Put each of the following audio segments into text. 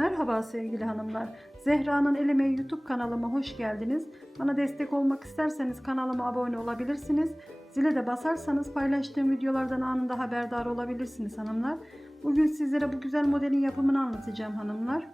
Merhaba sevgili hanımlar. Zehra'nın El Emeği YouTube kanalıma hoş geldiniz. Bana destek olmak isterseniz kanalıma abone olabilirsiniz. Zile de basarsanız paylaştığım videolardan anında haberdar olabilirsiniz hanımlar. Bugün sizlere bu güzel modelin yapımını anlatacağım hanımlar.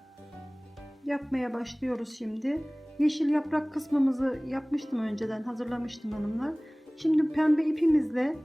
Yapmaya başlıyoruz şimdi. Yeşil yaprak kısmımızı yapmıştım önceden hazırlamıştım hanımlar. Şimdi pembe ipimizle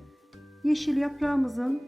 yeşil yaprağımızın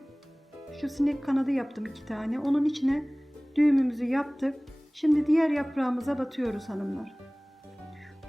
şu sinek kanadı yaptım iki tane. Onun içine düğümümüzü yaptık. Şimdi diğer yaprağımıza batıyoruz hanımlar.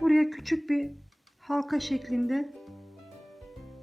Buraya küçük bir halka şeklinde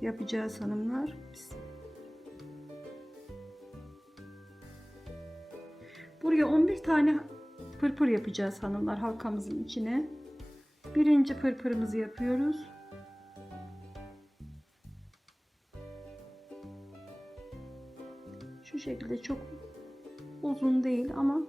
yapacağız hanımlar. Buraya 11 tane pırpır yapacağız hanımlar halkamızın içine. Birinci pırpırımızı yapıyoruz. Şu şekilde çok uzun değil ama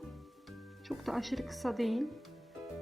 çok da aşırı kısa değil.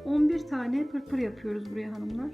11 tane pırpır yapıyoruz buraya hanımlar.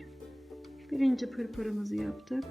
Birinci pırpırımızı yaptık.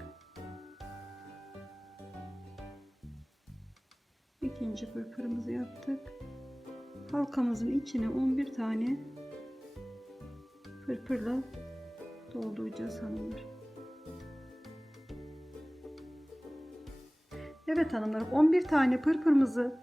İkinci pırpırımızı yaptık. Halkamızın içine 11 tane pırpırla dolduracağız hanımlar. Evet hanımlar 11 tane pırpırımızı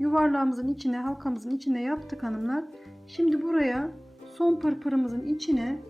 yuvarlağımızın içine halkamızın içine yaptık hanımlar. Şimdi buraya son pırpırımızın içine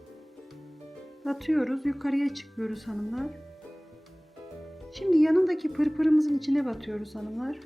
batıyoruz. Yukarıya çıkıyoruz hanımlar. Şimdi yanındaki pırpırımızın içine batıyoruz hanımlar.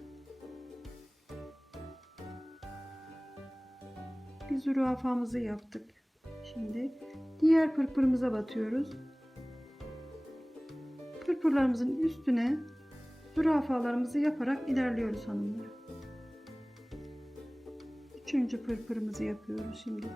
Bir zürafamızı yaptık. Şimdi diğer pırpırımıza batıyoruz. Pırpırlarımızın üstüne zürafalarımızı yaparak ilerliyoruz hanımlar. Üçüncü pırpırımızı yapıyoruz şimdi.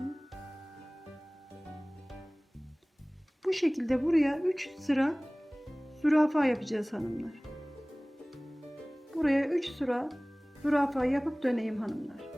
Bu şekilde buraya 3 sıra zürafa yapacağız hanımlar. Buraya 3 sıra zürafa yapıp döneyim hanımlar.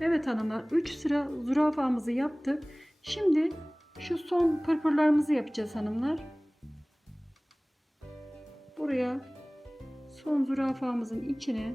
Evet hanımlar 3 sıra zürafamızı yaptık. Şimdi şu son pırpırlarımızı yapacağız hanımlar. Buraya son zürafamızın içine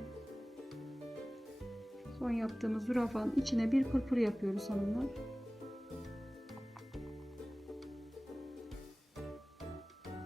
son yaptığımız zürafanın içine bir pırpır yapıyoruz hanımlar.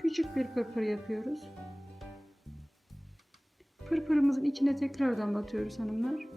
Küçük bir pırpır yapıyoruz. Pırpırımızın içine tekrardan batıyoruz hanımlar.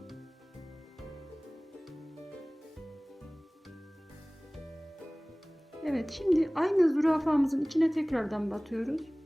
Evet şimdi aynı zürafamızın içine tekrardan batıyoruz.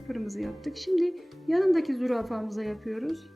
Pırpırımızı yaptık. Şimdi yanındaki zürafamıza yapıyoruz.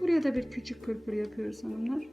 Buraya da bir küçük pırpır yapıyoruz hanımlar.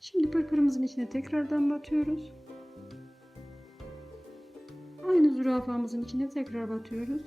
Şimdi pırpırımızın içine tekrardan batıyoruz. Aynı zürafamızın içine tekrar batıyoruz.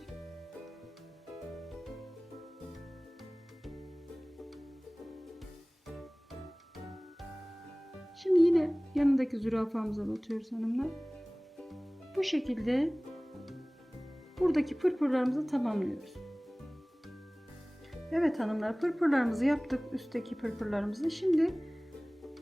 Şimdi yine yanındaki zürafamıza batıyoruz hanımlar. Bu şekilde buradaki pırpırlarımızı tamamlıyoruz. Evet hanımlar pırpırlarımızı yaptık üstteki pırpırlarımızı. Şimdi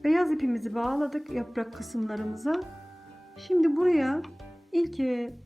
beyaz ipimizi bağladık yaprak kısımlarımıza. Şimdi buraya ilk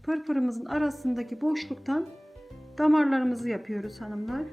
pırpırımızın arasındaki boşluktan damarlarımızı yapıyoruz hanımlar.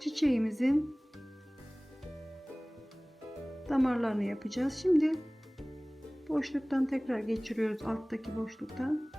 Çiçeğimizin damarlarını yapacağız. Şimdi boşluktan tekrar geçiriyoruz alttaki boşluktan.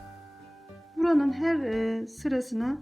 Buranın her e, sırasına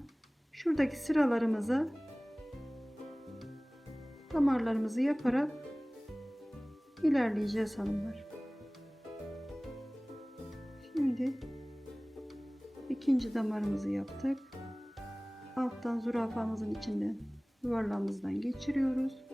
şuradaki sıralarımıza damarlarımızı yaparak ilerleyeceğiz hanımlar. Şimdi ikinci damarımızı yaptık. Alttan zürafamızın içinden yuvarlağımızdan geçiriyoruz.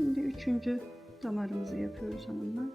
Şimdi üçüncü damarımızı yapıyoruz hanımlar.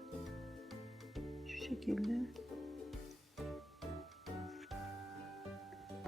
Şu şekilde.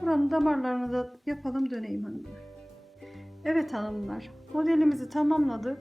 Buranın damarlarını da yapalım döneyim hanımlar. Evet hanımlar modelimizi tamamladık.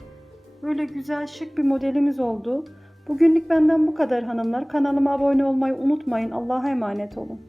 Böyle güzel şık bir modelimiz oldu. Bugünlük benden bu kadar hanımlar. Kanalıma abone olmayı unutmayın. Allah'a emanet olun.